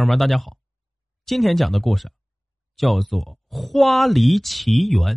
朋友们，大家好，今天讲的故事。叫做《花梨奇缘》。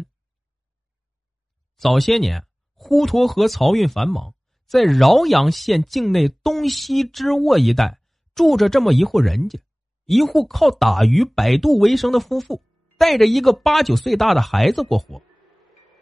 早些年，滹沱河漕运繁忙，在饶阳县境内东西之沃一带，住着这么一户人家，一户靠打鱼摆渡为生的夫妇，带着一个八九岁大的孩子过活。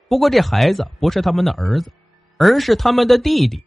不过，这孩子不是他们的儿子，而是他们的弟弟。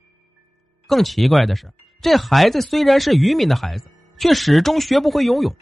更奇怪的是，这孩子虽然是渔民的孩子，却始终学不会游泳。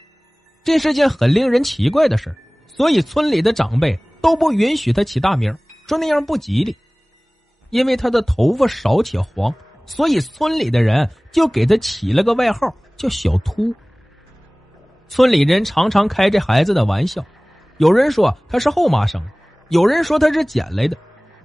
这是件很令人奇怪的事所以村里的长辈都不允许他起大名，说那样不吉利。因为他的头发少且黄，所以村里的人就给他起了个外号，叫小秃。村里人常常开这孩子的玩笑，有人说他是后妈生的，有人说他是捡来的，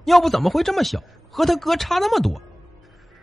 要不怎么会这么小，和他哥差那么多？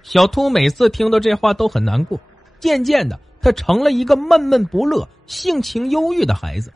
小秃每次听到这话都很难过，渐渐的。他成了一个闷闷不乐、性情忧郁的孩子。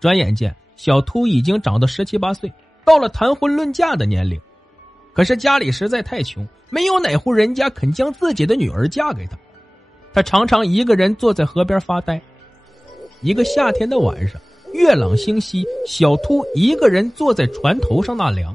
转眼间，小秃已经长到十七八岁，到了谈婚论嫁的年龄。可是家里实在太穷，没有哪户人家肯将自己的女儿嫁给他。他常常一个人坐在河边发呆。一个夏天的晚上，月朗星稀，小秃一个人坐在船头上纳凉。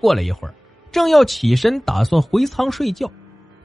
过了一会儿，正要起身打算回舱睡觉。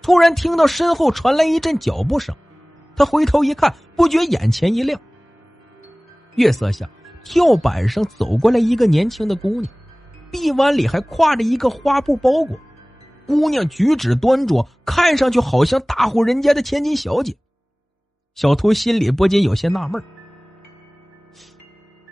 突然听到身后传来一阵脚步声，他回头一看，不觉眼前一亮。月色下，跳板上走过来一个年轻的姑娘，臂弯里还挎着一个花布包裹。姑娘举止端庄，看上去好像大户人家的千金小姐。小秃心里不禁有些纳闷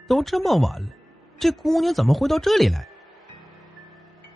都这么晚了，这姑娘怎么会到这里来？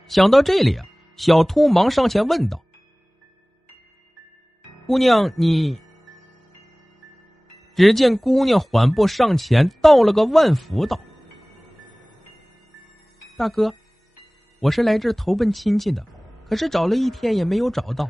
想到这里啊，小秃忙上前问道。姑娘，你。只见姑娘缓步上前，道了个万福，道：“大哥，我是来这投奔亲戚的，可是找了一天也没有找到，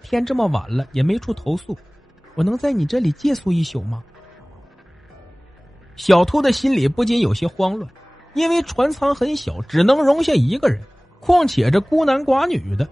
天这么晚了也没处投宿，我能在你这里借宿一宿吗？”小秃的心里不禁有些慌乱，因为船舱很小，只能容下一个人，况且这孤男寡女的。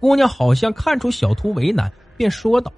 姑娘好像看出小秃为难。便说道：“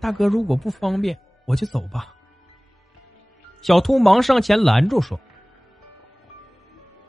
大哥，如果不方便，我就走吧。”小秃忙上前拦住，说：“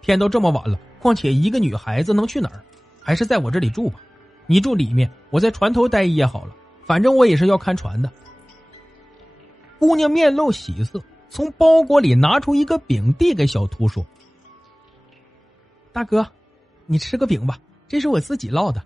天都这么晚了，况且一个女孩子能去哪儿？还是在我这里住吧。你住里面，我在船头待一夜好了。反正我也是要看船的。”姑娘面露喜色，从包裹里拿出一个饼，递给小秃，说：“大哥，你吃个饼吧，这是我自己烙的。”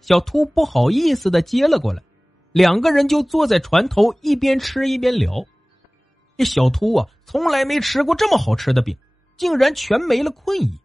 小秃不好意思的接了过来，两个人就坐在船头，一边吃一边聊。这小秃啊，从来没吃过这么好吃的饼，竟然全没了困意。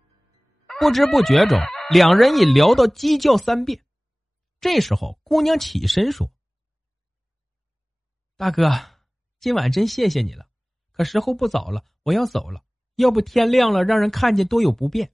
不知不觉中，两人已聊到鸡叫三遍。这时候，姑娘起身说：“大哥，今晚真谢谢你了，可时候不早了，我要走了。要不天亮了，让人看见多有不便。”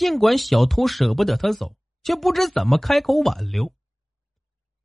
尽管小秃舍不得他走。却不知怎么开口挽留。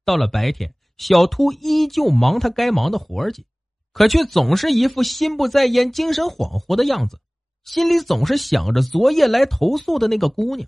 到了白天，小秃依旧忙他该忙的活计，可却总是一副心不在焉、精神恍惚的样子，心里总是想着昨夜来投宿的那个姑娘。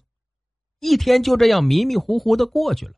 一天就这样迷迷糊糊的过去了。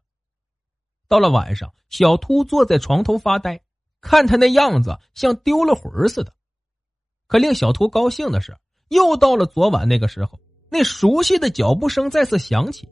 到了晚上，小秃坐在床头发呆，看他那样子像丢了魂似的。可令小秃高兴的是，又到了昨晚那个时候，那熟悉的脚步声再次响起。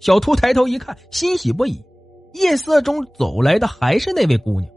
小秃抬头一看，欣喜不已。夜色中走来的还是那位姑娘。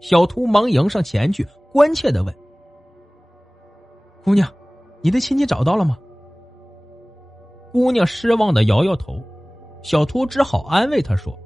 小秃忙迎上前去，关切的问：“姑娘，你的亲戚找到了吗？”姑娘失望的摇摇头。小秃只好安慰她说：“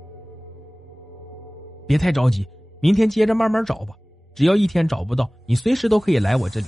别太着急，明天接着慢慢找吧。只要一天找不到，你随时都可以来我这里。”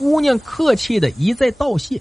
姑娘客气的一再道谢。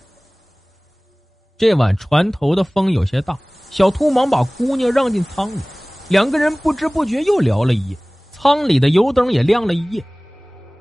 这晚船头的风有些大，小秃忙把姑娘让进舱里，两个人不知不觉又聊了一夜，舱里的油灯也亮了一夜。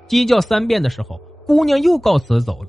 鸡叫三遍的时候，姑娘又告辞走了。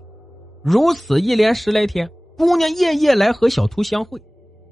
如此一连十来天，姑娘夜夜来和小秃相会，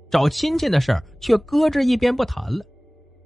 找亲戚的事儿却搁置一边不谈了。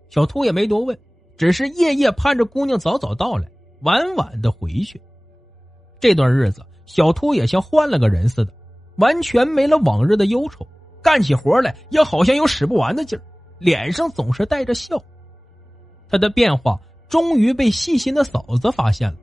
小秃也没多问，只是夜夜盼着姑娘早早到来，晚晚的回去。这段日子，小秃也像换了个人似的，完全没了往日的忧愁，干起活来也好像有使不完的劲儿，脸上总是带着笑。他的变化终于被细心的嫂子发现了。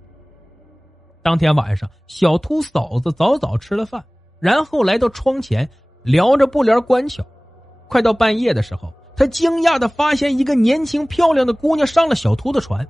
当天晚上，小秃嫂子早早吃了饭，然后来到窗前，撩着布帘观瞧。快到半夜的时候，他惊讶的发现一个年轻漂亮的姑娘上了小秃的船。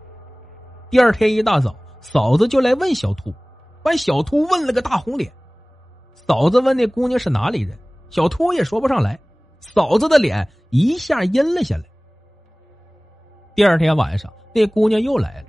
第二天一大早，嫂子就来问小秃，把小秃问了个大红脸。嫂子问那姑娘是哪里人，小秃也说不上来。嫂子的脸一下阴了下来。第二天晚上，那姑娘又来了。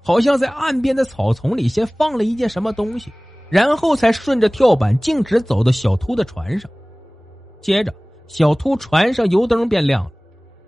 好像在岸边的草丛里先放了一件什么东西，然后才顺着跳板径直走到小秃的船上。接着，小秃船上油灯变亮了。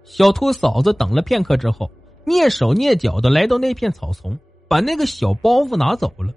小秃嫂子等了片刻之后，蹑手蹑脚的来到那片草丛，把那个小包袱拿走了。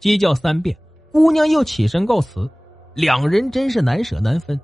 鸡叫三遍，姑娘又起身告辞，两人真是难舍难分。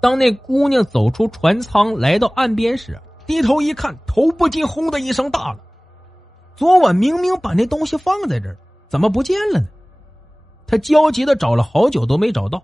当那姑娘走出船舱，来到岸边时，低头一看，头不禁轰的一声大了。昨晚明明把那东西放在这儿，怎么不见了呢？他焦急的找了好久都没找到，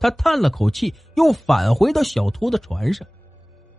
他叹了口气，又返回到小秃的船上。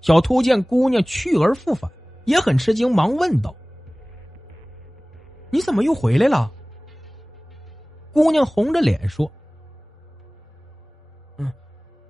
小秃见姑娘去而复返，也很吃惊，忙问道：“你怎么又回来了？”姑娘红着脸说：“嗯，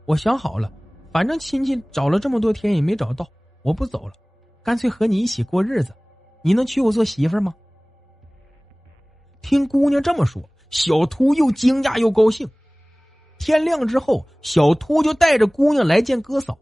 我想好了，反正亲戚找了这么多天也没找到，我不走了，干脆和你一起过日子。”你能娶我做媳妇吗？听姑娘这么说，小秃又惊讶又高兴。天亮之后，小秃就带着姑娘来见哥嫂。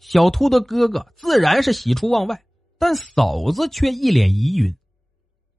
小秃的哥哥自然是喜出望外，但嫂子却一脸疑云。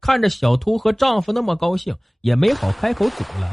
看着小秃和丈夫那么高兴，也没好开口阻拦。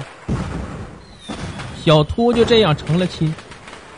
小秃就这样成了亲。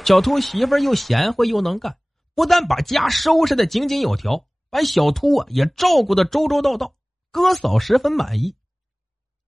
小秃媳妇又贤惠又能干，不但把家收拾的井井有条。把小秃啊也照顾的周周到到，哥嫂十分满意。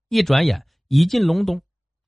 一转眼已进隆冬，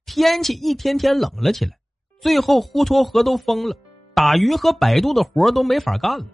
天气一天天冷了起来，最后滹沱河都封了，打鱼和摆渡的活都没法干了。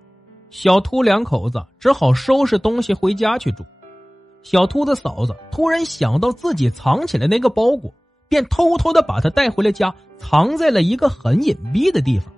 小秃两口子只好收拾东西回家去住。小秃子嫂子突然想到自己藏起来那个包裹，便偷偷的把它带回了家，藏在了一个很隐蔽的地方。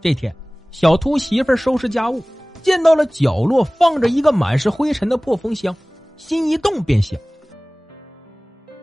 这天，小秃媳妇收拾家务。见到了角落放着一个满是灰尘的破风箱，心一动便想：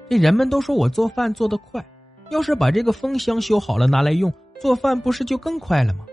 这人们都说我做饭做得快，要是把这个风箱修好了拿来用，做饭不是就更快了吗？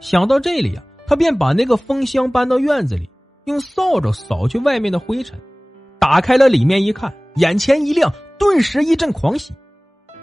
想到这里啊，他便把那个风箱搬到院子里，用扫帚扫去外面的灰尘，打开了里面一看，眼前一亮，顿时一阵狂喜，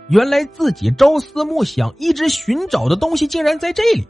原来自己朝思暮想、一直寻找的东西竟然在这里。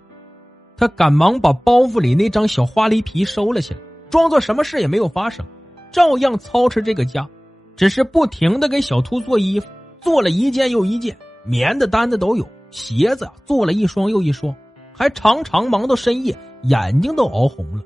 他赶忙把包袱里那张小花梨皮收了起来，装作什么事也没有发生，照样操持这个家，只是不停的给小秃做衣服，做了一件又一件，棉的、单的都有，鞋子做了一双又一双，还常常忙到深夜，眼睛都熬红了。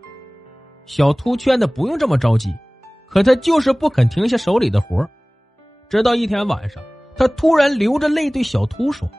小秃劝他不用这么着急，可他就是不肯停下手里的活直到一天晚上，他突然流着泪对小秃说。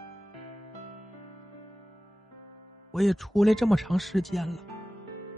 我也出来这么长时间了，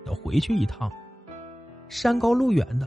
要回去一趟。山高路远的，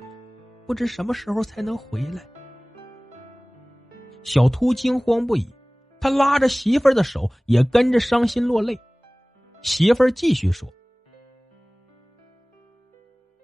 不知什么时候才能回来。小秃惊慌不已，他拉着媳妇儿的手，也跟着伤心落泪。媳妇儿继续说：“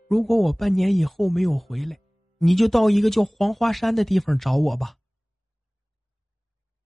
如果我半年以后没有回来，你就到一个叫黄花山的地方找我吧。”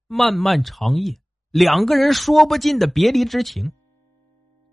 漫漫长夜，两个人说不尽的别离之情。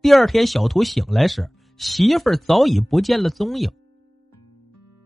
第二天，小秃醒来时，媳妇儿早已不见了踪影。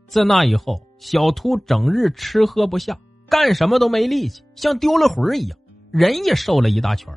自那以后，小秃整日吃喝不下，干什么都没力气，像丢了魂一样，人也瘦了一大圈。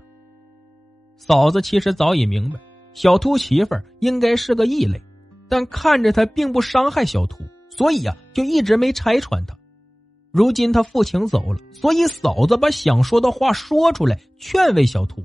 嫂子其实早已明白，小秃媳妇儿应该是个异类，但看着他并不伤害小秃，所以啊，就一直没拆穿他。如今他父亲走了，所以嫂子把想说的话说出来，劝慰小秃。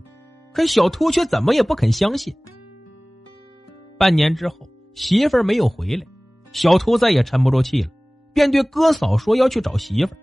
可小秃却怎么也不肯相信。半年之后，媳妇儿没有回来，小秃再也沉不住气了，便对哥嫂说要去找媳妇儿。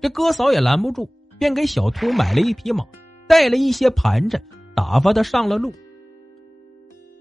这哥嫂也拦不住，便给小秃买了一匹马，带了一些盘缠，打发他上了路。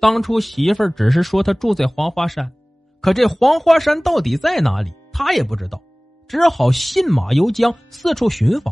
当初媳妇儿只是说他住在黄花山，可这黄花山到底在哪里，他也不知道，只好信马由缰，四处寻访。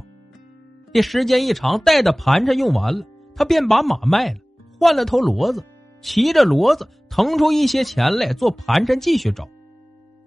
这时间一长，带的盘缠用完了，他便把马卖了，换了头骡子，骑着骡子腾出一些钱来做盘缠，继续找。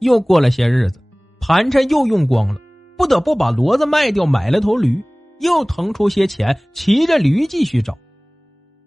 又过了些日子，盘缠又用光了，不得不把骡子卖掉，买了头驴，又腾出些钱，骑着驴继续找。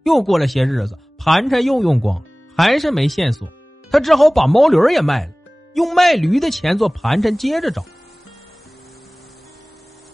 又过了些日子，盘缠又用光，还是没线索，他只好把毛驴也卖了，用卖驴的钱做盘缠，接着找。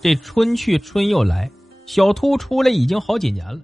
这春去春又来，小秃出来已经好几年了，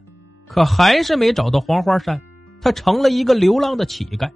可还是没找到黄花山，他成了一个流浪的乞丐。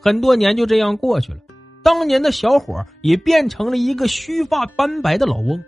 很多年就这样过去了，当年的小伙也变成了一个须发斑白的老翁，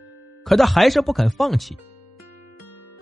可他还是不肯放弃。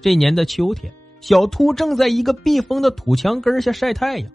这年的秋天。小秃正在一个避风的土墙根下晒太阳，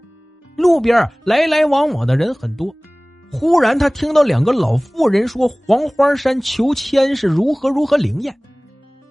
路边来来往往的人很多。忽然，他听到两个老妇人说：“黄花山求签是如何如何灵验。”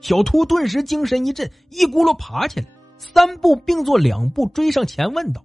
小秃顿时精神一振，一咕噜爬起来，三步并作两步追上前问道：“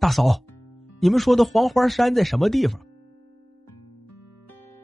大嫂，你们说的黄花山在什么地方？”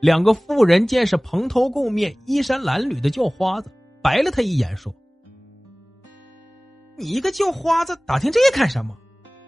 两个妇人见是蓬头垢面、衣衫褴褛的叫花子，白了他一眼说。你一个叫花子，打听这干什么？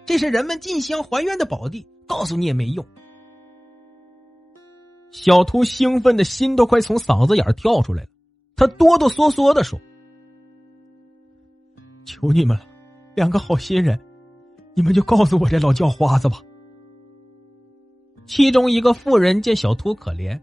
这是人们进香还愿的宝地，告诉你也没用。小秃兴奋的心都快从嗓子眼跳出来了，他哆哆嗦嗦的说：“求你们了，两个好心人，你们就告诉我这老叫花子吧。”其中一个妇人见小秃可怜，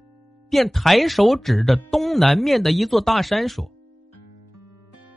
便抬手指着东南面的一座大山说：“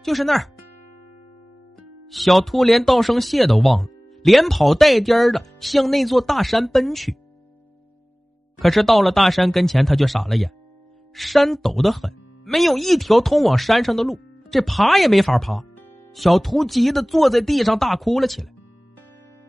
就是那儿。”小秃连道声谢都忘了，连跑带颠的向那座大山奔去。可是到了大山跟前，他却傻了眼，山陡得很，没有一条通往山上的路，这爬也没法爬。小秃急得坐在地上大哭了起来。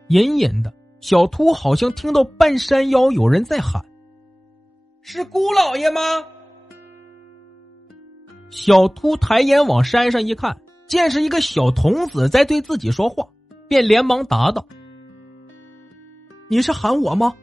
隐隐的小秃好像听到半山腰有人在喊：“是姑老爷吗？”小秃抬眼往山上一看。见是一个小童子在对自己说话，便连忙答道：“你是喊我吗？”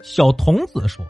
小童子说：“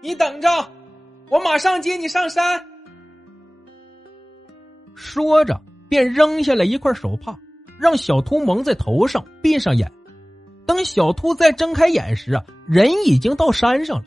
你等着，我马上接你上山。”说着，便扔下了一块手帕，让小秃蒙在头上，闭上眼。等小秃再睁开眼时啊，人已经到山上了。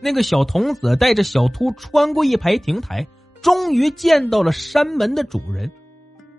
那个小童子带着小秃穿过一排亭台。终于见到了山门的主人，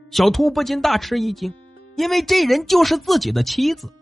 小秃不禁大吃一惊，因为这人就是自己的妻子。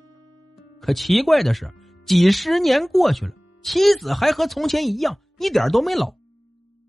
可奇怪的是，几十年过去了，妻子还和从前一样，一点都没老。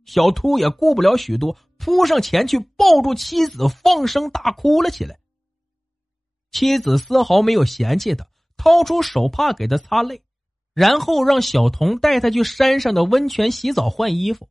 小秃也顾不了许多，扑上前去抱住妻子，放声大哭了起来。妻子丝毫没有嫌弃他，掏出手帕给他擦泪，然后让小童带他去山上的温泉洗澡换衣服。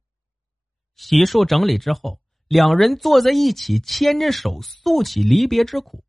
洗漱整理之后，两人坐在一起，牵着手诉起离别之苦。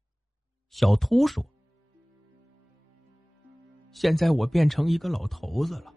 小秃说：“现在我变成一个老头子了，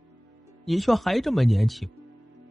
你却还这么年轻，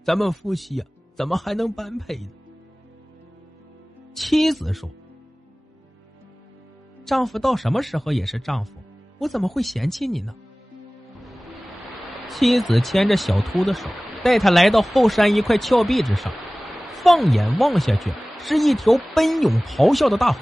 咱们夫妻呀，怎么还能般配呢？”妻子说：“丈夫到什么时候也是丈夫，我怎么会嫌弃你呢？”妻子牵着小秃的手。带他来到后山一块峭壁之上，放眼望下去，是一条奔涌咆哮的大河。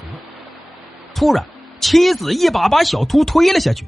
突然，妻子一把把小秃推了下去。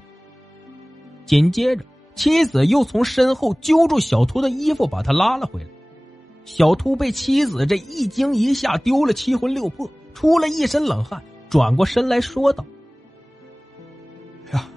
紧接着，妻子又从身后揪住小秃的衣服，把他拉了回来。小秃被妻子这一惊一吓，丢了七魂六魄，出了一身冷汗，转过身来说道：“呀，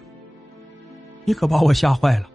你可把我吓坏了。”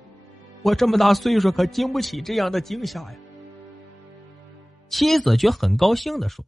我这么大岁数，可经不起这样的惊吓呀。妻子却很高兴的说：“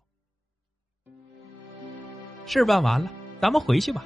事办完了，咱们回去吧。”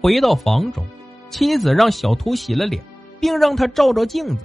回到房中，妻子让小秃洗了脸，并让他照照镜子。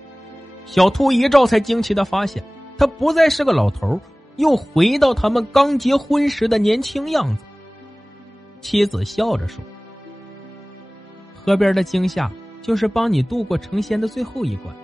小秃一照，才惊奇的发现，他不再是个老头，又回到他们刚结婚时的年轻样子。妻子笑着说：“河边的惊吓，就是帮你度过成仙的最后一关。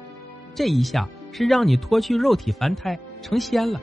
这一下是让你脱去肉体凡胎，成仙了。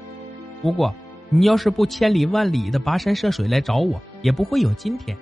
不过，你要是不千里万里的跋山涉水来找我，也不会有今天。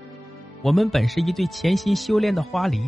我们本是一对潜心修炼的花梨，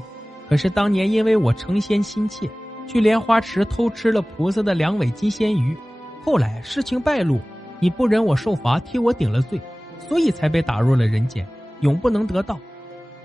可是当年因为我成仙心切。”去莲花池偷吃了菩萨的两尾金仙鱼，后来事情败露，你不忍我受罚，替我顶了罪，所以才被打入了人间，永不能得道。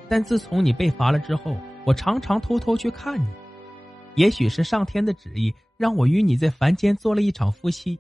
但自从你被罚了之后，我常常偷偷去看你，也许是上天的旨意，让我与你在凡间做了一场夫妻，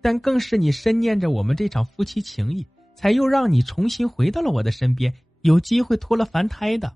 但更是你深念着我们这场夫妻情谊，才又让你重新回到了我的身边，有机会脱了凡胎的。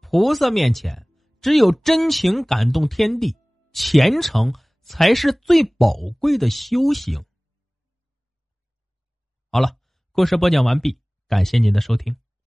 菩萨面前。只有真情感动天地，虔诚才是最宝贵的修行。好了，故事播讲完毕，感谢您的收听。